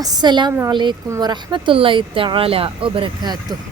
അസ്സലാമു വലൈക്കും വറഹ്മത്തുള്ളാഹി തആല വബറകാതുഹു.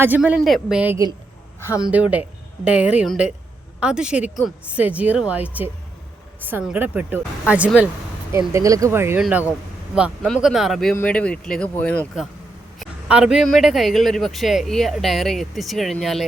അജ്മലിന്റെ ബാഗിൽ ഹംദയുടെ ഡയറി ഉണ്ട്. അത് ശരിക്കും സജീർ വായിച്ച് സങ്കടപ്പെട്ടു. അജ്മൽ എന്തെങ്കിലുമൊക്കെ വഴിയുണ്ടാകും. വാ നമുക്കൊന്ന് അറബിയമ്മയുടെ വീട്ടിലേക്ക് പോയി നോക്കാം. അറബിയമ്മയുടെ കൈകളിൽ ഒരു പക്ഷേ ഈ ഡയറി എത്തിച്ചു കഴിഞ്ഞാൽ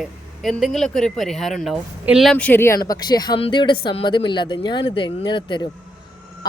എന്തെങ്കിലുമൊക്കെ ഒരു പരിഹാരം ഉണ്ടാവും. എല്ലാം ശരിയാണ് പക്ഷേ ഹംദയുടെ സമ്മതമില്ലാതെ ഞാനിത് എങ്ങനെ തരും?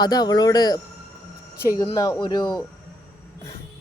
അത് അവളോട് ചെയ്യുന്ന ഒരു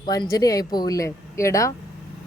വഞ്ചനയായി പോവില്ലേ എടാ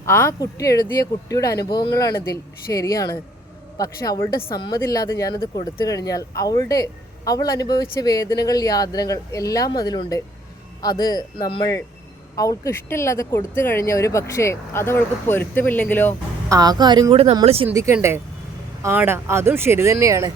ആ കുട്ടി എഴുതിയ കുട്ടിയുടെ അനുഭവങ്ങളാണിതിൽ. ശരിയാണ്. പക്ഷെ അവളുടെ സമ്മതില്ലാതെ ഞാനത് കൊടുത്തു കഴിഞ്ഞാൽ അവളുടെ അവൾ അനുഭവിച്ച വേദനകൾ യാതനകൾ എല്ലാം അതിലുണ്ട്. അത് നമ്മൾ അവൾക്ക് ഇഷ്ടമില്ലാതെ കൊടുത്തു കഴിഞ്ഞ ഒരു പക്ഷേ അത് അവൾക്ക് പൊരുത്തമില്ലെങ്കിലോ? ആ കാര്യം കൂടി നമ്മൾ ചിന്തിക്കണ്ടേ? ആടാ അതും ശരി തന്നെയാണ്.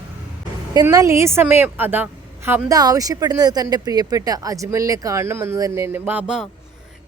എന്നാൽ ഈ സമയം അതാ ഹംദ ആവശ്യപ്പെടുന്നത് തന്റെ പ്രിയപ്പെട്ട അജ്മലിനെ കാണണം കാണണമെന്ന് തന്നെയാണ് ബാബ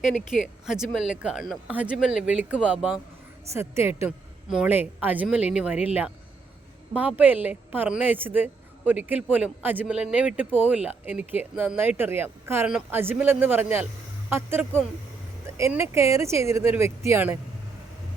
എനിക്ക് അജ്മലിനെ കാണണം. അജ്മലിനെ വിളിക്കു ബാബ. സത്യമായിട്ടും മോളെ അജ്മൽ ഇനി വരില്ല. ബാപ്പയല്ലേ പറഞ്ഞയച്ചത്? ഒരിക്കൽ പോലും അജ്മൽ എന്നെ വിട്ടു പോവില്ല. എനിക്ക് നന്നായിട്ടറിയാം. കാരണം അജ്മൽ എന്ന് പറഞ്ഞാൽ അത്രക്കും എന്നെ കെയർ ചെയ്തിരുന്ന ഒരു വ്യക്തിയാണ്.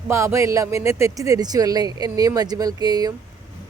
ബാബ എല്ലാം എന്നെ തെറ്റിദ്ധരിച്ചു അല്ലേ? എന്നെയും അജ്മൽക്കെയും.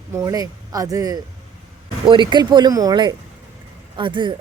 മോളെ അത് ഒരിക്കൽ പോലും മോളെ അത്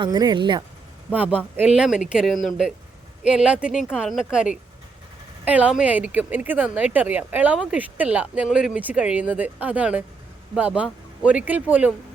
അങ്ങനെയല്ല. ബാബ എല്ലാം എനിക്കറിയുന്നുണ്ട്. എല്ലാത്തിന്റെയും കാരണക്കാരി എളാമയായിരിക്കും. എനിക്ക് നന്നായിട്ടറിയാം. എളാമക്ക് ഇഷ്ടമല്ല ഞങ്ങൾ ഒരുമിച്ച് കഴിയുന്നത്. അതാണ്. ബാബ ഒരിക്കൽ പോലും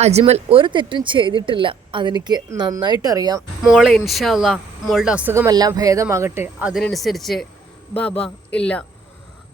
അജ്മൽ ഒരു തെറ്റും ചെയ്തിട്ടില്ല. അതെനിക്ക് നന്നായിട്ടറിയാം. മോളെ ഇൻഷാല്ല മോളുടെ അസുഖമെല്ലാം ഭേദമാകട്ടെ. അതിനനുസരിച്ച് ബാബ ഇല്ല.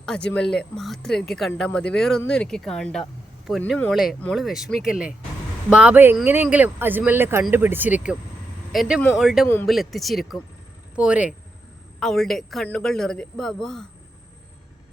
അജ്മലിനെ മാത്രം എനിക്ക് കണ്ടാൽ മതി. വേറൊന്നും എനിക്ക് കാണണ്ട. പൊന്നു മോളെ മോൾ വിഷമിക്കല്ലേ? ബാബ എങ്ങനെയെങ്കിലും അജ്മലിനെ കണ്ടുപിടിച്ചിരിക്കും. എന്റെ മോളുടെ മുമ്പിൽ എത്തിച്ചിരിക്കും. പോരെ അവളുടെ കണ്ണുകൾ നിറഞ്ഞ് ബാബ.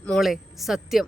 മോളെ സത്യം.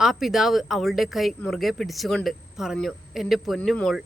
ആ പിതാവ് അവളുടെ കൈ മുറുകെ പിടിച്ചുകൊണ്ട് പറഞ്ഞു എന്റെ പൊന്നുമോൾ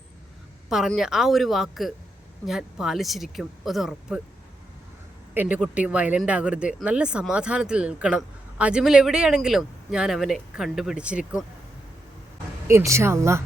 പറഞ്ഞ ആ ഒരു വാക്ക് ഞാൻ പാലിച്ചിരിക്കും അതുറപ്പ്. എന്റെ കുട്ടി വയലന്റ് ആകരുത് നല്ല സമാധാനത്തിൽ നിൽക്കണം. അജ്മൽ എവിടെയാണെങ്കിലും ഞാൻ അവനെ കണ്ടുപിടിച്ചിരിക്കും. ഇൻഷാ അല്ലാ.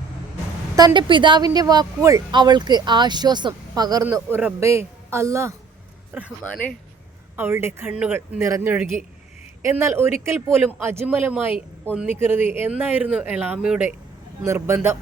തന്റെ പിതാവിന്റെ വാക്കുകൾ അവൾക്ക് ആശ്വാസം പകർന്നു. റബ്ബേ അല്ലാ റഹ്മാനെ അവളുടെ കണ്ണുകൾ നിറഞ്ഞൊഴുകി. എന്നാൽ ഒരിക്കൽ പോലും അജ്മലമായി ഒന്നിക്കരുത് എന്നായിരുന്നു എളാമയുടെ നിർബന്ധം.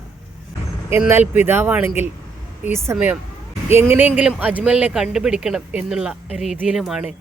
എന്നാൽ പിതാവാണെങ്കിൽ ഈ സമയം എങ്ങനെയെങ്കിലും അജ്മലിനെ കണ്ടുപിടിക്കണം എന്നുള്ള രീതിയിലുമാണ്.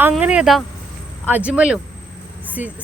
അങ്ങനെയതാ അജ്മലും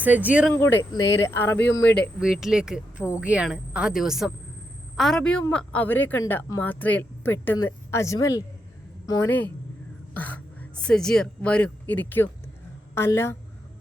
സജീറും കൂടെ നേരെ അറബിയമ്മയുടെ വീട്ടിലേക്ക് പോവുകയാണ് ആ ദിവസം. അറബിയമ്മ അവരെ കണ്ട മാത്രയിൽ പെട്ടെന്ന് അജ്മൽ മോനെ സജീർ വരൂ ഇരിക്കൂ. അല്ല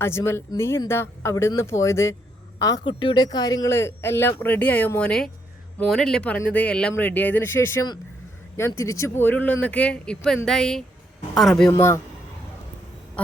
അജ്മൽ നീ എന്താ അവിടെ നിന്ന് പോയത്? ആ കുട്ടിയുടെ കാര്യങ്ങൾ എല്ലാം റെഡിയായോ മോനെ? മോനല്ലേ പറഞ്ഞത് എല്ലാം റെഡിയായതിനു ശേഷം ഞാൻ തിരിച്ചു പോരുള്ളൂ എന്നൊക്കെ? ഇപ്പം എന്തായി? അറബിയമ്മ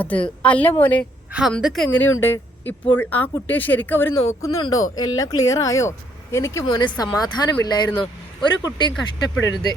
അത് അല്ല മോനെ ഹംദക്ക് എങ്ങനെയുണ്ട്? ഇപ്പോൾ ആ കുട്ടിയെ ശരിക്കും അവർ നോക്കുന്നുണ്ടോ? എല്ലാം ക്ലിയർ ആയോ? എനിക്ക് മോനെ സമാധാനമില്ലായിരുന്നു. ഒരു കുട്ടിയും കഷ്ടപ്പെടരുത്.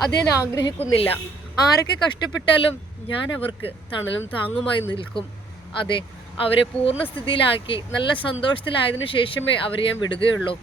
അത് ഞാൻ ആഗ്രഹിക്കുന്നില്ല. ആരൊക്കെ കഷ്ടപ്പെട്ടാലും ഞാൻ അവർക്ക് തണലും താങ്ങുമായി നിൽക്കും. അതെ അവരെ പൂർണസ്ഥിതിയിലാക്കി നല്ല സന്തോഷത്തിലായതിനു ശേഷമേ അവരെ ഞാൻ വിടുകയുള്ളൂ.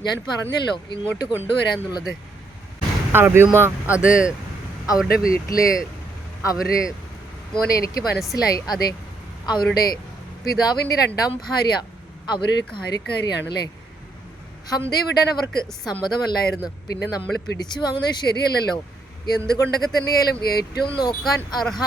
ഞാൻ പറഞ്ഞല്ലോ ഇങ്ങോട്ട് കൊണ്ടുവരാന്നുള്ളത്. അറബിയുമ്മ അത് അവരുടെ വീട്ടിൽ അവർ മോനെ എനിക്ക് മനസ്സിലായി. അതെ അവരുടെ പിതാവിന്റെ രണ്ടാം ഭാര്യ അവരൊരു കാര്യക്കാരിയാണ് അല്ലേ ഹംദയെ വിടാൻ അവർക്ക് സമ്മതമല്ലായിരുന്നു. പിന്നെ നമ്മൾ പിടിച്ചു വാങ്ങുന്നത് ശരിയല്ലല്ലോ. എന്തുകൊണ്ടൊക്കെ തന്നെയായാലും ഏറ്റവും നോക്കാൻ അർഹ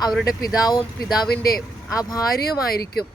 അവരുടെ പിതാവും പിതാവിന്റെ ആ ഭാര്യയുമായിരിക്കും.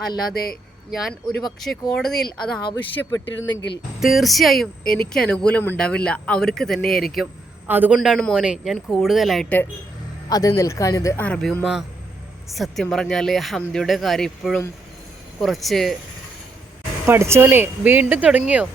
അല്ലാതെ ഞാൻ ഒരു പക്ഷേ കോടതിയിൽ അത് ആവശ്യപ്പെട്ടിരുന്നെങ്കിൽ തീർച്ചയായും എനിക്ക് അനുകൂലമുണ്ടാവില്ല. അവർക്ക് തന്നെയായിരിക്കും. അതുകൊണ്ടാണ് മോനെ ഞാൻ കൂടുതലായിട്ട് അത് നിൽക്കാഞ്ഞത്. അറബിയുമ്മ. സത്യം പറഞ്ഞാൽ ഹംദയുടെ കാര്യം ഇപ്പോഴും കുറച്ച് പഠിച്ചോലെ വീണ്ടും തുടങ്ങിയോ?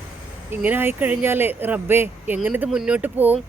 ഇങ്ങനെ ആയിക്കഴിഞ്ഞാൽ റബ്ബേ എങ്ങനെ ഇത് മുന്നോട്ട് പോവും?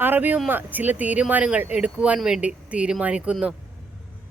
അറബിയുമ്മ ചില തീരുമാനങ്ങൾ എടുക്കുവാൻ വേണ്ടി തീരുമാനിക്കുന്നു.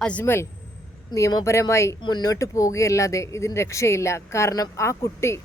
അജ്മൽ നിയമപരമായി മുന്നോട്ട് പോവുകയല്ലാതെ ഇതിന് രക്ഷയില്ല. കാരണം ആ കുട്ടി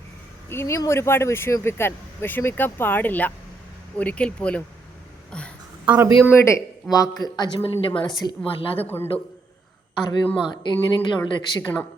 ഇനിയും ഒരുപാട് വിഷമിപ്പിക്കാൻ വിഷമിക്കാൻ പാടില്ല. ഒരിക്കൽ പോലും. അറബിയമ്മയുടെ വാക്ക് അജ്മലിന്റെ മനസ്സിൽ വല്ലാതെ കൊണ്ടു. അറബിയമ്മ എങ്ങനെയെങ്കിലും അവൾ രക്ഷിക്കണം.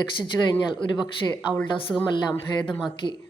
രക്ഷിച്ചു കഴിഞ്ഞാൽ ഒരുപക്ഷെ അവളുടെ അസുഖമെല്ലാം ഭേദമാക്കി.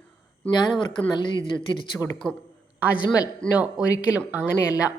ഞാൻ അവർക്ക് നല്ല രീതിയിൽ തിരിച്ചു കൊടുക്കും. അജ്മൽ നോ ഒരിക്കലും അങ്ങനെയല്ല.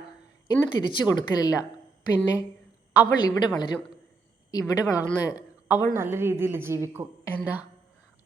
ഇന്ന് തിരിച്ചു കൊടുക്കലില്ല. പിന്നെ അവൾ ഇവിടെ വളരും. ഇവിടെ വളർന്ന് അവൾ നല്ല രീതിയിൽ ജീവിക്കും. എന്താ?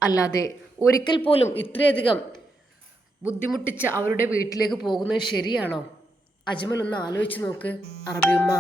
അല്ലാതെ ഒരിക്കൽ പോലും ഇത്രയധികം ബുദ്ധിമുട്ടിച്ച് അവരുടെ വീട്ടിലേക്ക് പോകുന്നത് ശരിയാണോ? അജ്മൽ ഒന്ന് ആലോചിച്ച് നോക്ക് അറബിയമ്മ.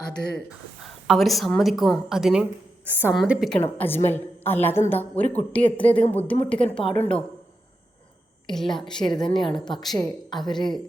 അത് അവർ സമ്മതിക്കുമോ അതിനെ സമ്മതിപ്പിക്കണം അജ്മൽ. അല്ലാതെന്താ? ഒരു കുട്ടിയെ എത്രയധികം ബുദ്ധിമുട്ടിക്കാൻ പാടുണ്ടോ? ഇല്ല ശരി തന്നെയാണ്. പക്ഷേ അവർ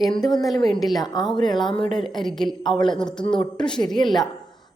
എന്ത് വന്നാലും വേണ്ടില്ല. ആ ഒരു എളാമയുടെ അരികിൽ അവളെ നിർത്തുന്നത് ഒട്ടും ശരിയല്ല.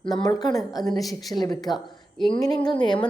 നമ്മൾക്കാണ് അതിന്റെ ശിക്ഷ ലഭിക്കുക. എങ്ങനെയെങ്കിലും നിയമ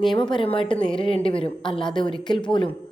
നിയമപരമായിട്ട് നേരിടേണ്ടി വരും. അല്ലാതെ ഒരിക്കൽ പോലും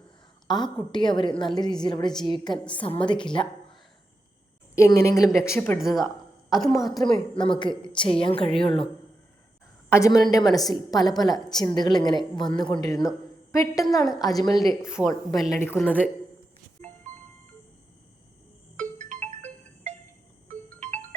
ആ കുട്ടിയെ അവർ നല്ല രീതിയിൽ അവിടെ ജീവിക്കാൻ സമ്മതിക്കില്ല. എങ്ങനെയെങ്കിലും രക്ഷപ്പെടുത്തുക. അതുമാത്രമേ നമുക്ക് ചെയ്യാൻ കഴിയുള്ളൂ. അജ്മലിന്റെ മനസ്സിൽ പല പല ചിന്തകൾ ഇങ്ങനെ വന്നുകൊണ്ടിരുന്നു. പെട്ടെന്നാണ് അജ്മലിന്റെ ഫോൺ ബെല്ലടിക്കുന്നത്.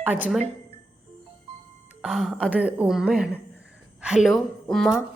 അജ്മൽ? ആ അത് ഉമ്മയാണ്. ഹലോ ഉമ്മ.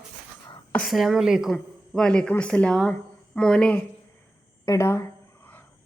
അസ്സലാമു അലൈക്കും വലൈക്കും അസ്സലാം മോനെ എടാ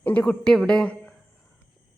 എന്റെ കുട്ടി എവിടെ?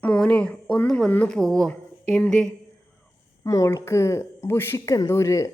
മോനെ ഒന്ന് വന്നു പോവോ. എന്തേ മോൾക്ക് ബുഷിക്ക് എന്തോ ഒരു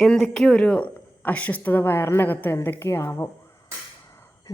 എന്തൊക്കെയോ ഒരു അസ്വസ്ഥത വയറിനകത്ത് എന്തൊക്കെയാവും?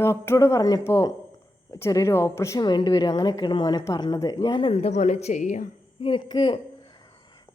ഡോക്ടറോട് പറഞ്ഞപ്പോൾ ചെറിയൊരു ഓപ്പറേഷൻ വേണ്ടിവരും അങ്ങനെയൊക്കെയാണ് മോനെ പറഞ്ഞത്. ഞാൻ എന്താ മോനെ ചെയ്യാം? എനിക്ക്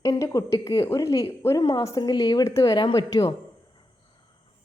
എന്റെ കുട്ടിക്ക് ഒരു ലീ ഒരു മാസമെങ്കിലും ലീവ് എടുത്ത് വരാൻ പറ്റുമോ?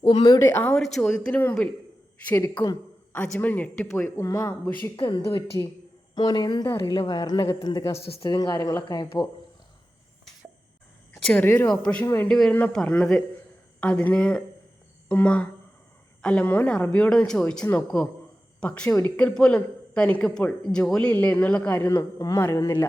ഉമ്മയുടെ ആ ഒരു ചോദ്യത്തിന് മുമ്പിൽ ശരിക്കും അജ്മൽ ഞെട്ടിപ്പോയി. ഉമ്മ ബുഷിക്ക് എന്ത് പറ്റി? മോനെ എന്താ അറിയില്ല വയറിനകത്ത് എന്തൊക്കെ അസ്വസ്ഥതയും കാര്യങ്ങളൊക്കെ ആയപ്പോൾ ചെറിയൊരു ഓപ്പറേഷൻ വേണ്ടി വരുന്ന പറഞ്ഞത്. അതിന് ഉമ്മ അല്ല മോൻ അറബിയോടൊന്ന് ചോദിച്ചു നോക്കുമോ പക്ഷേ ഒരിക്കൽ പോലും തനിക്കിപ്പോൾ ജോലിയില്ല എന്നുള്ള കാര്യമൊന്നും ഉമ്മ അറിയുന്നില്ല.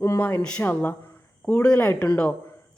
ഉമ്മ ഇൻഷാ അല്ല കൂടുതലായിട്ടുണ്ടോ?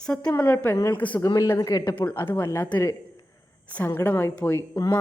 സത്യം പറഞ്ഞാൽ പെങ്ങൾക്ക് സുഖമില്ലെന്ന് കേട്ടപ്പോൾ അത് വല്ലാത്തൊരു സങ്കടമായി പോയി. ഉമ്മ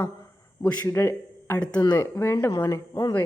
ബുഷിയുടെ അടുത്തുനിന്ന് വേണ്ട മോനെ മോൻ വേ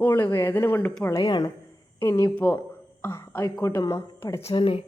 ഓൾ വേദന കൊണ്ട് പൊളയാണ്. ഇനിയിപ്പോൾ ആ ആയിക്കോട്ടെ ഉമ്മ പഠിച്ചോനെ.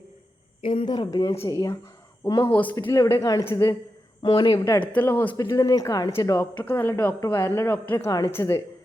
എന്താ റബ്ബ് ഞാൻ ചെയ്യാം? ഉമ്മ ഹോസ്പിറ്റലിൽ എവിടെ കാണിച്ചത്? മോനെ ഇവിടെ അടുത്തുള്ള ഹോസ്പിറ്റലിൽ തന്നെ കാണിച്ചത്. ഡോക്ടർക്ക് നല്ല ഡോക്ടർ വയറിന്റെ ഡോക്ടറെ കാണിച്ചത്.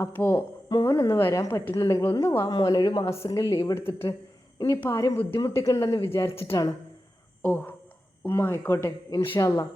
അപ്പോൾ മോനൊന്ന് വരാൻ പറ്റുന്നുണ്ടെങ്കിൽ ഒന്ന് വാ മോനെ ഒരു മാസമെങ്കിലും ലീവ് എടുത്തിട്ട്. ഇനിയിപ്പോൾ ആരും ബുദ്ധിമുട്ടിക്കണ്ടെന്ന് വിചാരിച്ചിട്ടാണ്. ഓ ഉമ്മ ആയിക്കോട്ടെ ഇൻഷാല്ല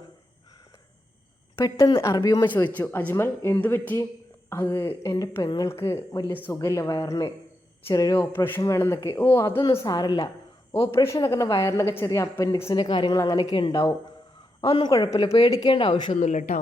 പെട്ടെന്ന് അറബിയമ്മ ചോദിച്ചു അജ്മൽ എന്തു പറ്റി? അത് എന്റെ പെങ്ങൾക്ക് വലിയ സുഖമില്ല വയറിന്. ചെറിയൊരു ഓപ്പറേഷൻ വേണമെന്നൊക്കെ. ഓ അതൊന്നും സാരല്ല ഓപ്പറേഷൻ എന്നൊക്കെ പറഞ്ഞാൽ വയറിനൊക്കെ ചെറിയ അപ്പൻഡിക്സിന്റെ കാര്യങ്ങൾ അങ്ങനെയൊക്കെ ഉണ്ടാവും. അതൊന്നും കുഴപ്പമില്ല. പേടിക്കേണ്ട ആവശ്യമൊന്നുമില്ല കേട്ടോ.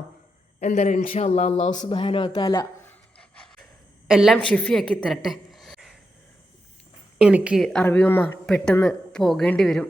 എന്തായാലും ഇൻഷാ അല്ലാ അള്ളാഹു താല എല്ലാം ഷിഫിയാക്കി തരട്ടെ. എനിക്ക് അറബിയമ്മ പെട്ടെന്ന് പോകേണ്ടി വരും.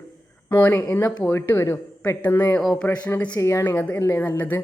മോനെ എന്നാൽ പോയിട്ട് വരൂ. പെട്ടെന്ന് ഓപ്പറേഷനൊക്കെ ചെയ്യുകയാണെങ്കിൽ അത് അല്ലേ നല്ലത്?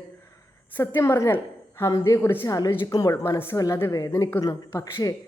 സത്യം പറഞ്ഞാൽ ഹംദിയെക്കുറിച്ച് ആലോചിക്കുമ്പോൾ മനസ്സ് വല്ലാതെ വേദനിക്കുന്നു. പക്ഷേ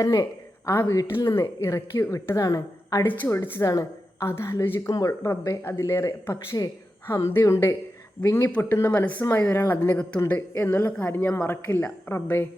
തന്നെ ആ വീട്ടിൽ നിന്ന് ഇറക്കി വിട്ടതാണ് അടിച്ചു ഒടിച്ചതാണ് അതാലോചിക്കുമ്പോൾ റബ്ബെ അതിലേറെ. പക്ഷേ ഹംദയുണ്ട്. വിങ്ങിപ്പൊട്ടുന്ന മനസ്സുമായി ഒരാൾ അതിനകത്തുണ്ട് എന്നുള്ള കാര്യം ഞാൻ മറക്കില്ല റബ്ബേ.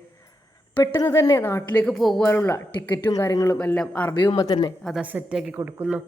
പെട്ടെന്ന് തന്നെ നാട്ടിലേക്ക് പോകുവാനുള്ള ടിക്കറ്റും കാര്യങ്ങളും എല്ലാം അറബിയുമ്മ തന്നെ അതാ സെറ്റാക്കി കൊടുക്കുന്നു.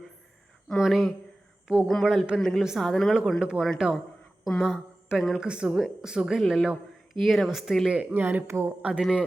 മോനെ പോകുമ്പോൾ അല്പം എന്തെങ്കിലും സാധനങ്ങൾ കൊണ്ടുപോകണം കേട്ടോ. ഉമ്മ പെങ്ങൾക്ക് സുഖ സുഖമില്ലല്ലോ. ഈ ഒരവസ്ഥയിൽ ഞാനിപ്പോൾ അതിന്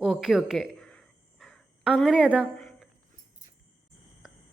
ഓക്കെ ഓക്കെ. അങ്ങനെ അതാ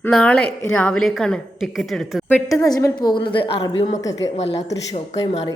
നാളെ രാവിലേക്കാണ് ടിക്കറ്റ് എടുത്തത്. പെട്ടെന്ന് അജ്മൽ പോകുന്നത് അറബിയുമ്മക്കൊക്കെ വല്ലാത്തൊരു ഷോക്കായി മാറി.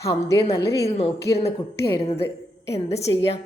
ഹംദയെ നല്ല രീതിയിൽ നോക്കിയിരുന്ന കുട്ടിയായിരുന്നത്. എന്താ ചെയ്യാം?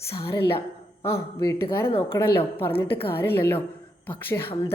സാരല്ല. ആ വീട്ടുകാരെ നോക്കണമല്ലോ പറഞ്ഞിട്ട് കാര്യമില്ലല്ലോ. പക്ഷേ ഹംദ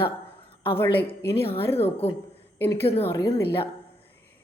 അവളെ ഇനി ആര് നോക്കും? എനിക്കൊന്നും അറിയുന്നില്ല.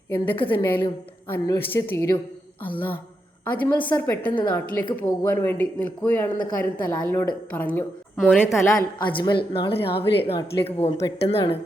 എന്തൊക്കെ തന്നെയായാലും അന്വേഷിച്ച് തീരൂ. അല്ലാ അജ്മൽ സാർ പെട്ടെന്ന് നാട്ടിലേക്ക് പോകുവാൻ വേണ്ടി നിൽക്കുകയാണെന്ന കാര്യം തലാലിനോട് പറഞ്ഞു. മോനെ തലാൽ അജ്മൽ നാളെ രാവിലെ നാട്ടിലേക്ക് പോകും. പെട്ടെന്നാണ്.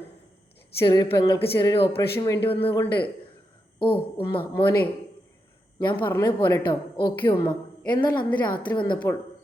ചെറിയ പെങ്ങൾക്ക് ചെറിയൊരു ഓപ്പറേഷൻ വേണ്ടി വന്നതുകൊണ്ട്. ഓ ഉമ്മ മോനെ ഞാൻ പറഞ്ഞത് പോലെ കേട്ടോ ഓക്കെ ഉമ്മ. എന്നാൽ അന്ന് രാത്രി വന്നപ്പോൾ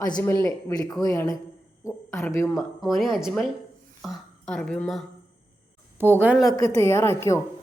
അജ്മലിനെ വിളിക്കുകയാണ്. അറബി ഉമ്മ. മോനെ അജ്മൽ. ആ അറബി ഉമ്മ. പോകാനുള്ളതൊക്കെ തയ്യാറാക്കിയോ?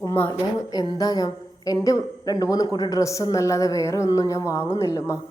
ഉമ്മ ഞാൻ എന്താ ഞാൻ എന്റെ രണ്ട് മൂന്ന് കൂട്ടം ഡ്രസ്സൊന്നല്ലാതെ വേറെ ഒന്നും ഞാൻ വാങ്ങുന്നില്ലമ്മ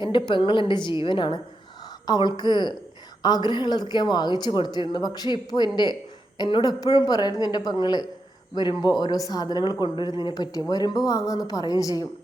എന്റെ പെങ്ങൾ എന്റെ ജീവനാണ്. അവൾക്ക് ആഗ്രഹമുള്ളതൊക്കെ ഞാൻ വാങ്ങിച്ചു കൊടുത്തിരുന്നു. പക്ഷേ ഇപ്പോൾ എന്റെ എന്നോട് എപ്പോഴും പറയുന്നു എന്റെ പെങ്ങൾ വരുമ്പോൾ ഓരോ സാധനങ്ങൾ കൊണ്ടുവരുന്നതിനെ പറ്റി. വരുമ്പോൾ വാങ്ങാമെന്ന് പറയുകയും ചെയ്യും.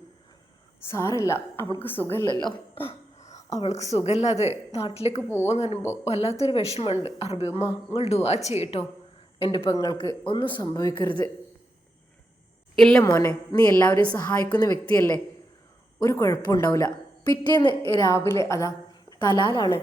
സാറില്ല അവൾക്ക് സുഖമില്ലല്ലോ. അവൾക്ക് സുഖമില്ലാതെ നാട്ടിലേക്ക് പോകുമെന്ന് പറയുമ്പോൾ വല്ലാത്തൊരു വിഷമമുണ്ട്. അറബിയമ്മ നിങ്ങൾ ഡുവാ ചെയ്യട്ടോ എന്റെ പെങ്ങൾക്ക് ഒന്നും സംഭവിക്കരുത്. ഇല്ല മോനെ നീ എല്ലാവരെയും സഹായിക്കുന്ന വ്യക്തിയല്ലേ? ഒരു കുഴപ്പമുണ്ടാവില്ല പിറ്റേന്ന് രാവിലെ അതാ തലാലാണ്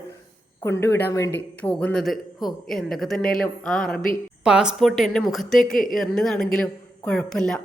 കൊണ്ടുവിടാൻ വേണ്ടി പോകുന്നത്. ഹോ എന്തൊക്കെ തന്നെയാലും ആ അറബി പാസ്പോർട്ട് എന്റെ മുഖത്തേക്ക് എറിഞ്ഞതാണെങ്കിലും കുഴപ്പമില്ല.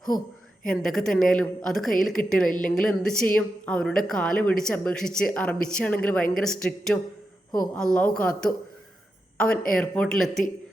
ഹോ എന്തൊക്കെ തന്നെയാലും അത് കയ്യിൽ കിട്ടില്ല. ഇല്ലെങ്കിൽ എന്ത് ചെയ്യും? അവരുടെ കാൽ പിടിച്ച് അപേക്ഷിച്ച് അറബിച്ചാണെങ്കിൽ ഭയങ്കര സ്ട്രിക്റ്റും. ഹോ അള്ളാഹു കാത്തു. അവൻ എയർപോർട്ടിലെത്തി.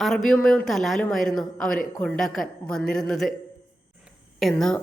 അറബിയമ്മയും തലാലുമായിരുന്നു അവരെ കൊണ്ടാക്കാൻ വന്നിരുന്നത്. എന്നാൽ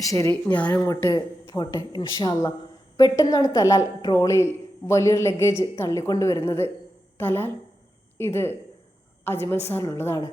ശരി ഞാനങ്ങോട്ട് പോട്ടെ ഇൻഷാല്ല പെട്ടെന്നാണ് തലാൽ ട്രോളിയിൽ വലിയൊരു ലഗേജ് തള്ളിക്കൊണ്ട് വരുന്നത് തലാൽ ഇത് അജ്മൽ സാറിനുള്ളതാണ്.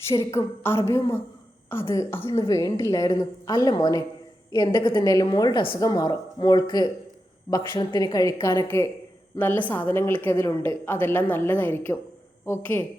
ശരിക്കും അറബിയമ്മ അത് അതൊന്നും വേണ്ടില്ലായിരുന്നു. അല്ല മോനെ എന്തൊക്കെ തന്നെയാലും മോളുടെ അസുഖം മാറും. മോൾക്ക് ഭക്ഷണത്തിന് കഴിക്കാനൊക്കെ നല്ല സാധനങ്ങളൊക്കെ അതിലുണ്ട്. അതെല്ലാം നല്ലതായിരിക്കും. ഓക്കെ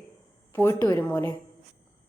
പോയിട്ട് വരും മോനെ.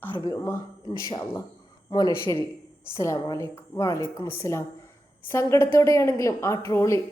അറബി ഉമ്മ ഇൻഷാല്ല മോനെ ശരി. അസ്സലാം വലൈക്കും വാലൈക്കും അസ്സലാം. സങ്കടത്തോടെയാണെങ്കിലും ആ ട്രോളി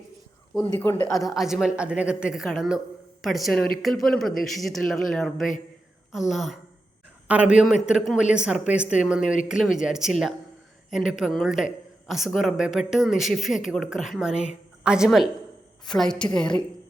ഉന്തിക്കൊണ്ട് അത് അജ്മൽ അതിനകത്തേക്ക് കടന്നു. പഠിച്ചവൻ ഒരിക്കൽ പോലും പ്രതീക്ഷിച്ചിട്ടില്ല റബ്ബേ? അല്ലാ അറബിയും ഇത്രക്കും വലിയ സർപ്രൈസ് തരുമെന്ന് ഒരിക്കലും വിചാരിച്ചില്ല. എന്റെ പെങ്ങളുടെ അസുഖം റബ്ബെ പെട്ടെന്ന് നീ ഷിഫിയാക്കി കൊടുക്ക റഹ്മാനെ. അജ്മൽ ഫ്ലൈറ്റ് കയറി.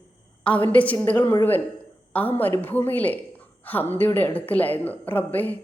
അവന്റെ ചിന്തകൾ മുഴുവൻ ആ മരുഭൂമിയിലെ ഹംദയുടെ അടുക്കലായിരുന്നു. റബ്ബേ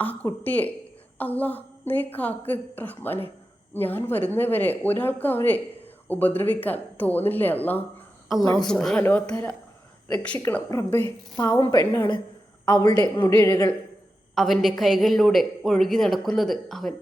ആ കുട്ടിയെ അള്ളാ നീ കാക്ക് റഹ്മാനെ. ഞാൻ വരുന്നവരെ ഒരാൾക്ക് അവരെ ഉപദ്രവിക്കാൻ തോന്നില്ലേ അള്ളാ? അള്ളാഹു സുബാനോത്തര രക്ഷിക്കണം റബ്ബേ. പാവം പെണ്ണാണ്. അവളുടെ മുടിയിഴകൾ അവന്റെ കൈകളിലൂടെ ഒഴുകി നടക്കുന്നത് അവൻ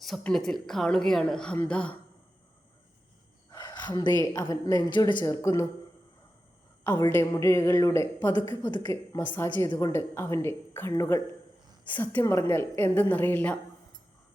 സ്വപ്നത്തിൽ കാണുകയാണ്. ഹംദ. ഹംദയെ അവൻ നെഞ്ചോട് ചേർക്കുന്നു. അവളുടെ മുടിഴികളിലൂടെ പതുക്കെ പതുക്കെ മസാജ് ചെയ്തുകൊണ്ട് അവന്റെ കണ്ണുകൾ. സത്യം പറഞ്ഞാൽ എന്തെന്നറിയില്ല.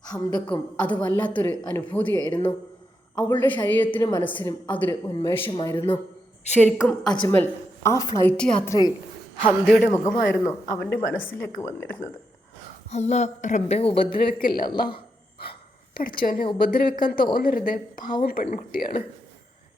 ഹംദക്കും അത് വല്ലാത്തൊരു അനുഭൂതിയായിരുന്നു. അവളുടെ ശരീരത്തിനും മനസ്സിനും അതൊരു ഉന്മേഷമായിരുന്നു. ശരിക്കും അജ്മൽ ആ ഫ്ലൈറ്റ് യാത്രയിൽ ഹംദയുടെ മുഖമായിരുന്നു അവന്റെ മനസ്സിലേക്ക് വന്നിരുന്നത്. അല്ല റബ്ബെ ഉപദ്രവിക്കില്ല അല്ല. പഠിച്ചവനെ ഉപദ്രവിക്കാൻ തോന്നരുത് പാവം പെൺകുട്ടിയാണ്.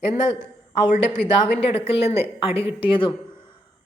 എന്നാൽ അവളുടെ പിതാവിന്റെ അടുക്കൽ നിന്ന് അടി കിട്ടിയതും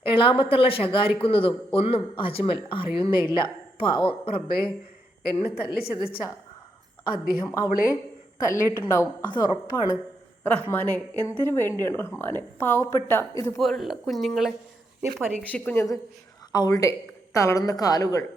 എളാമത്തുള്ള ശകാരിക്കുന്നതും ഒന്നും അജ്മൽ അറിയുന്നേയില്ല. പാവം റബ്ബേ എന്നെ തല്ലി ചതച്ച അദ്ദേഹം അവളെ തല്ലിയിട്ടുണ്ടാവും. അത് ഉറപ്പാണ്. റഹ്മാനെ എന്തിനു വേണ്ടിയാണ് റഹ്മാനെ? പാവപ്പെട്ട ഇതുപോലുള്ള കുഞ്ഞുങ്ങളെ നീ പരീക്ഷിക്കുന്നത്? അവളുടെ തളർന്ന കാലുകൾ.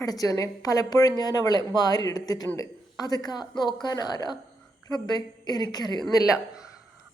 പഠിച്ചവനെ പലപ്പോഴും ഞാൻ അവളെ വാരിയെടുത്തിട്ടുണ്ട്. അത് കാ നോക്കാൻ ആരാ? റബ്ബെ എനിക്കറിയുന്നില്ല.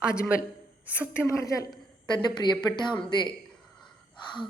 അജ്മൽ സത്യം പറഞ്ഞാൽ തന്റെ പ്രിയപ്പെട്ട അമ്മയെ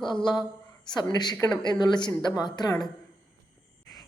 അല്ല സംരക്ഷിക്കണം എന്നുള്ള ചിന്ത മാത്രമാണ്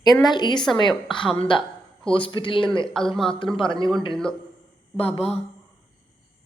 എന്നാൽ ഈ സമയം ഹംദ ഹോസ്പിറ്റലിൽ നിന്ന് അത് മാത്രം പറഞ്ഞുകൊണ്ടിരുന്നു. ബാബ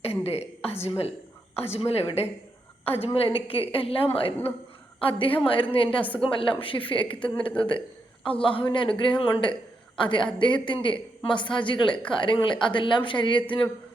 എന്റെ അജ്മൽ അജ്മൽ എവിടെ? അജ്മൽ എനിക്ക് എല്ലാമായിരുന്നു. അദ്ദേഹമായിരുന്നു എന്റെ അസുഖമെല്ലാം ഷിഫിയാക്കി തന്നിരുന്നത്. അള്ളാഹുവിന്റെ അനുഗ്രഹം കൊണ്ട്. അതെ അദ്ദേഹത്തിന്റെ മസാജുകൾ കാര്യങ്ങൾ അതെല്ലാം ശരീരത്തിനും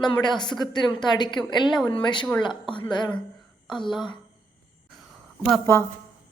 നമ്മുടെ അസുഖത്തിനും തടിക്കും എല്ലാം ഉന്മേഷമുള്ള ഒന്നാണ് അല്ലാ ബാപ്പ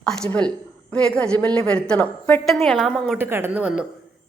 അജ്മൽ വേഗം അജ്മലിനെ വരുത്തണം. പെട്ടെന്ന് എളാം അങ്ങോട്ട് കടന്നു വന്നു.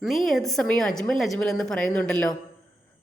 നീ ഏത് സമയം അജ്മൽ അജ്മൽ എന്ന് പറയുന്നുണ്ടല്ലോ?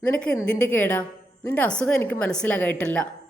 നിനക്ക് എന്തിന്റെ കേടാ? നിന്റെ അസുഖം എനിക്ക് മനസ്സിലാകായിട്ടല്ല.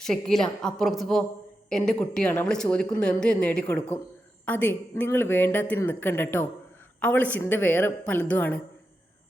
ഷക്കീല അപ്പുറത്ത് പോ. എന്റെ കുട്ടിയാണ്. അവൾ ചോദിക്കുന്നത് എന്ത് എന്ന് നേടിക്കൊടുക്കും. അതെ നിങ്ങൾ വേണ്ടാത്തിന് നിൽക്കണ്ട കേട്ടോ അവൾ ചിന്ത വേറെ പലതുമാണ്.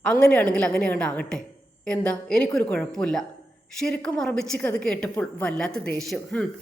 അങ്ങനെയാണെങ്കിൽ അങ്ങനെ ആകട്ടെ. എന്താ? എനിക്കൊരു കുഴപ്പമില്ല. ശരിക്കും അറബിച്ചിക്ക് അത് കേട്ടപ്പോൾ വല്ലാത്ത ദേഷ്യം.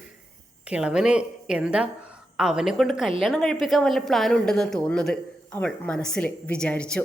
കിളവന് എന്താ? അവനെ കൊണ്ട് കല്യാണം കഴിപ്പിക്കാൻ വല്ല പ്ലാൻ ഉണ്ടെന്ന് തോന്നുന്നത്. അവൾ മനസ്സിൽ വിചാരിച്ചു.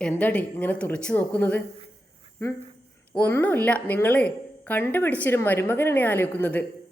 എന്താടി ഇങ്ങനെ തുറച്ചു നോക്കുന്നത്? ഒന്നുമില്ല. നിങ്ങളെ കണ്ടുപിടിച്ചൊരു മരുമകനെ ആലോചിക്കുന്നത്.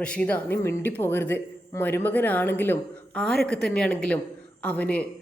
റഷീദ നീ മിണ്ടിപ്പോകരുത്. മരുമകനാണെങ്കിലും ആരൊക്കെ തന്നെയാണെങ്കിലും അവന്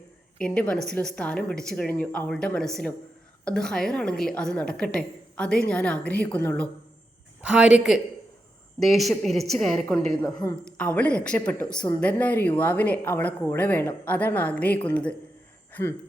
എന്റെ മനസ്സിലും സ്ഥാനം പിടിച്ചു കഴിഞ്ഞു. അവളുടെ മനസ്സിലും അത് ഹയറാണെങ്കിൽ അത് നടക്കട്ടെ. അതേ ഞാൻ ആഗ്രഹിക്കുന്നുള്ളൂ. ഭാര്യയ്ക്ക് ദേഷ്യം ഇരച്ചു കയറിക്കൊണ്ടിരുന്നു. അവൾ രക്ഷപ്പെട്ടു. സുന്ദരനായ ഒരു യുവാവിനെ അവളെ കൂടെ വേണം. അതാണ് ആഗ്രഹിക്കുന്നത്.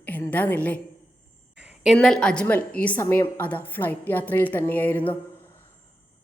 എന്താന്നില്ലേ? എന്നാൽ അജ്മൽ ഈ സമയം അതാ ഫ്ലൈറ്റ് യാത്രയിൽ തന്നെയായിരുന്നു.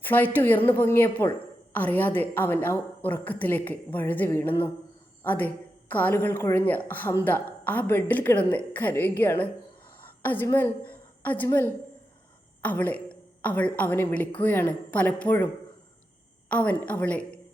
ഫ്ലൈറ്റ് ഉയർന്നു പൊങ്ങിയപ്പോൾ അറിയാതെ അവൻ ആ ഉറക്കത്തിലേക്ക് വഴുതി വീണുന്നു. അതെ കാലുകൾ കുഴഞ്ഞ ഹംദ ആ ബെഡിൽ കിടന്ന് കരയുകയാണ്. അജ്മൽ അജ്മൽ അവളെ അവൾ അവനെ വിളിക്കുകയാണ് പലപ്പോഴും. അവൻ അവളെ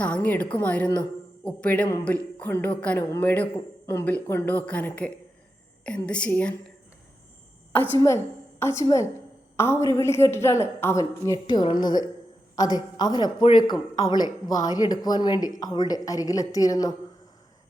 താങ്ങിയെടുക്കുമായിരുന്നു ഉപ്പയുടെ മുമ്പിൽ കൊണ്ടുവെക്കാനോ ഉമ്മയുടെ മുമ്പിൽ കൊണ്ടുവെക്കാനൊക്കെ. എന്ത് ചെയ്യാൻ? അജ്മൽ അജ്മൽ ആ ഒരു വിളി കേട്ടിട്ടാണ് അവൻ ഞെട്ടി ഉണർന്നത്. അതെ അവരപ്പോഴേക്കും അവളെ വാരിയെടുക്കുവാൻ വേണ്ടി അവളുടെ അരികിലെത്തിയിരുന്നു.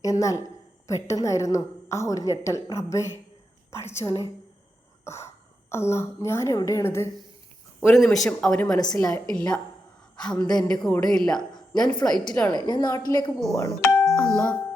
എന്നാൽ പെട്ടെന്നായിരുന്നു ആ ഒരു ഞെട്ടൽ. റബ്ബേ പഠിച്ചോനെ അല്ല ഞാൻ എവിടെയാണിത്? ഒരു നിമിഷം അവന് മനസ്സിലായി ഇല്ല. ഹംദ എന്റെ കൂടെയില്ല ഞാൻ ഫ്ലൈറ്റിലാണ്. ഞാൻ നാട്ടിലേക്ക് പോവാണ്. അല്ല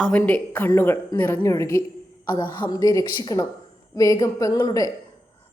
അവന്റെ കണ്ണുകൾ നിറഞ്ഞൊഴുകി. അത് ഹംദയെ രക്ഷിക്കണം. വേഗം പെങ്ങളുടെ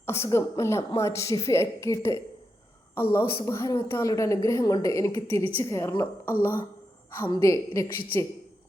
അസുഖം എല്ലാം മാറ്റി ഷിഫിയാക്കിയിട്ട് അള്ളാഹു സുബാനത്താലയുടെ അനുഗ്രഹം കൊണ്ട് എനിക്ക് തിരിച്ചു കയറണം. അള്ളാഹ് ഹംദയെ രക്ഷിച്ച്.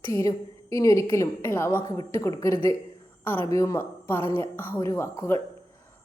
തീരും. ഇനി ഒരിക്കലും എളാവാക്ക് വിട്ടുകൊടുക്കരുത്. അറബിയുമ്മ പറഞ്ഞ ആ ഒരു വാക്കുകൾ.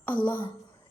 അല്ലാ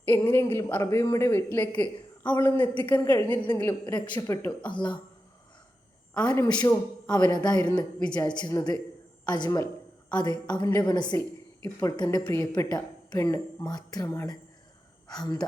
എങ്ങനെയെങ്കിലും അറബിയമ്മയുടെ വീട്ടിലേക്ക് അവളൊന്ന് എത്തിക്കാൻ കഴിഞ്ഞിരുന്നെങ്കിലും രക്ഷപ്പെട്ടു. അല്ലാ ആ നിമിഷവും അവൻ അതായിരുന്നു വിചാരിച്ചിരുന്നത്. അജ്മൽ അതെ അവന്റെ മനസ്സിൽ ഇപ്പോൾ തന്റെ പ്രിയപ്പെട്ട പെണ്ണ് മാത്രമാണ്. ഹംദ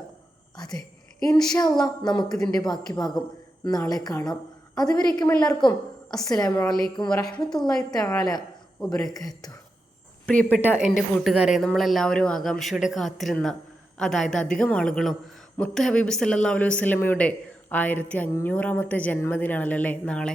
അതെ ഇൻഷാ അല്ലാ നമുക്കിതിന്റെ ബാക്കി ഭാഗം നാളെ കാണാം. അതുവരേക്കും എല്ലാവർക്കും അസ്സലാമു അലൈക്കും വറഹ്മത്തുള്ളാഹി തആല വബറകാതുഹു. പ്രിയപ്പെട്ട എന്റെ കൂട്ടുകാരെ നമ്മളെല്ലാവരും ആകാംക്ഷയോടെ കാത്തിരുന്ന അതായത് അധികം ആളുകളും മുത്ത് ഹബീബ് സല്ലാ അലൈഹി വസ്ലമയുടെ ആയിരത്തി അഞ്ഞൂറാമത്തെ ജന്മദിനാണല്ലേ നാളെ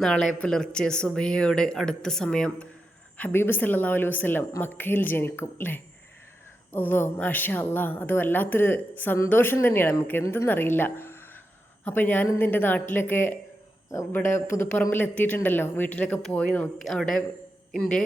നാളെ പുലർച്ചെ സുബഹയോട് അടുത്ത സമയം ഹബീബ് സല്ലാ അലൈഹി വസല്ലം മക്കയിൽ ജനിക്കും അല്ലേ? ഓ മാഷാ അല്ലാ അത് വല്ലാത്തൊരു സന്തോഷം തന്നെയാണ് നമുക്ക് എന്തെന്നറിയില്ല. അപ്പം ഞാനിന്ന് എന്റെ നാട്ടിലൊക്കെ ഇവിടെ പുതുപ്പറമ്പിൽ എത്തിയിട്ടുണ്ടല്ലോ വീട്ടിലൊക്കെ പോയി നോക്കി അവിടെ എന്റെ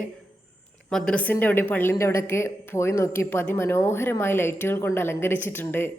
മദ്രസിന്റെ അവിടെ പള്ളിന്റെ അവിടെയൊക്കെ പോയി നോക്കിയപ്പോൾ അതിമനോഹരമായ ലൈറ്റുകൾ കൊണ്ട് അലങ്കരിച്ചിട്ടുണ്ട്.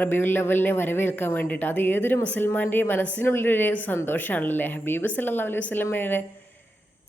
റബീഉൽ ലവലിനെ വരവേൽക്കാൻ വേണ്ടിയിട്ട്. അത് ഏതൊരു മുസൽമാന്റെയും മനസ്സിനുള്ളിലൊരു സന്തോഷമാണല്ലേ? ഹബീബ് സല്ലല്ലാഹു അലൈഹി വസ്ലമ്മയുടെ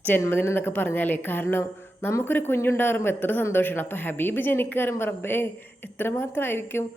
ജന്മദിനം എന്നൊക്കെ പറഞ്ഞാലേ കാരണം നമുക്കൊരു കുഞ്ഞുണ്ടാകുമ്പോൾ എത്ര സന്തോഷമാണ്. അപ്പോൾ ഹബീബ് ജനിക്കാറും റബ്ബേ എത്രമാത്രമായിരിക്കും?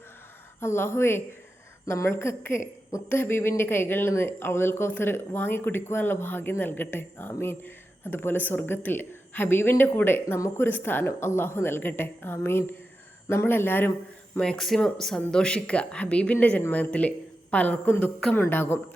അള്ളാഹുവേ നമ്മൾക്കൊക്കെ മുത്ത ഹബീബിന്റെ കൈകളിൽ നിന്ന് അവളുൽ കോസർ വാങ്ങി കുടിക്കുവാനുള്ള ഭാഗ്യം നൽകട്ടെ. ആമീൻ. അതുപോലെ സ്വർഗത്തിൽ ഹബീബിന്റെ കൂടെ നമുക്കൊരു സ്ഥാനം അള്ളാഹു നൽകട്ടെ. ആമീൻ. നമ്മളെല്ലാവരും മാക്സിമം സന്തോഷിക്കുക ഹബീബിന്റെ ജന്മത്തിൽ പലർക്കും ദുഃഖമുണ്ടാകും.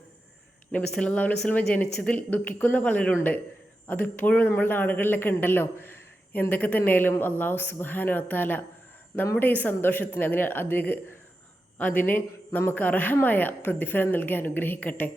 നബി സല്ലല്ലാഹു അലൈഹി വസ്ലമ ജനിച്ചതിൽ ദുഃഖിക്കുന്ന പലരുണ്ട്. അതിപ്പോഴും നമ്മളുടെ നാടുകളിലൊക്കെ ഉണ്ടല്ലോ. എന്തൊക്കെ തന്നെയാലും അള്ളാഹു സുബാനോത്താല നമ്മുടെ ഈ സന്തോഷത്തിന് അതിന് അധിക അതിന് നമുക്ക് അർഹമായ പ്രതിഫലം നൽകി അനുഗ്രഹിക്കട്ടെ.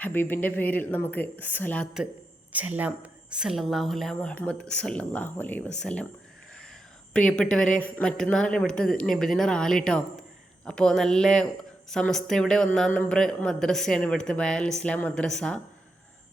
ഹബീബിന്റെ പേരിൽ നമുക്ക് സ്വലാത്ത് ചെല്ലാം. സല്ലല്ലാഹു അലാ മുഹമ്മദ് സല്ലല്ലാഹു അലൈ വസ്ലം പ്രിയപ്പെട്ടവരെ മറ്റന്നാൾ ഇവിടുത്തെ നബിദിന റാലി കേട്ടോ അപ്പോൾ നല്ല സമസ്തയുടെ ഒന്നാം നമ്പർ മദ്രസയാണ് ഇവിടുത്തെ ബയാൽ ഇസ്ലാം മദ്രസ.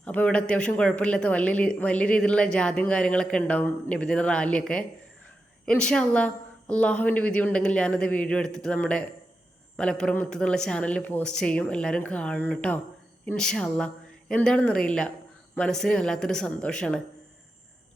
അപ്പോൾ ഇവിടെ അത്യാവശ്യം കുഴപ്പമില്ലാത്ത വലിയ വലിയ രീതിയിലുള്ള ജാതിയും കാര്യങ്ങളൊക്കെ ഉണ്ടാവും നബിദിന റാലിയൊക്കെ. ഇൻഷാ അല്ലാ അള്ളാഹുവിന്റെ വിധി ഉണ്ടെങ്കിൽ ഞാനത് വീഡിയോ എടുത്തിട്ട് നമ്മുടെ മലപ്പുറം മുത്ത് എന്നുള്ള ചാനലിൽ പോസ്റ്റ് ചെയ്യും. എല്ലാവരും കാണണം കേട്ടോ ഇൻഷാ അല്ലാ എന്താണെന്നറിയില്ല. മനസ്സിന് വല്ലാത്തൊരു സന്തോഷമാണ്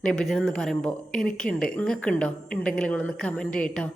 നബിദിനം എന്ന് പറയുമ്പോൾ എനിക്കുണ്ട് നിങ്ങൾക്കുണ്ടോ ഉണ്ടെങ്കിൽ നിങ്ങളൊന്ന് കമന്റ് ചെയ്യട്ടോ.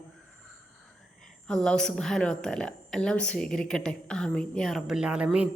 അള്ളാഹു സുബാനോ താല എല്ലാം സ്വീകരിക്കട്ടെ. ആമീൻ. യാ റബ്ബുൽ ആലമീൻ.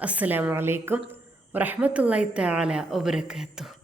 അസ്സലാമു അലൈക്കും വറഹ്മത്തുള്ളാഹി തആല വബറകാതുഹു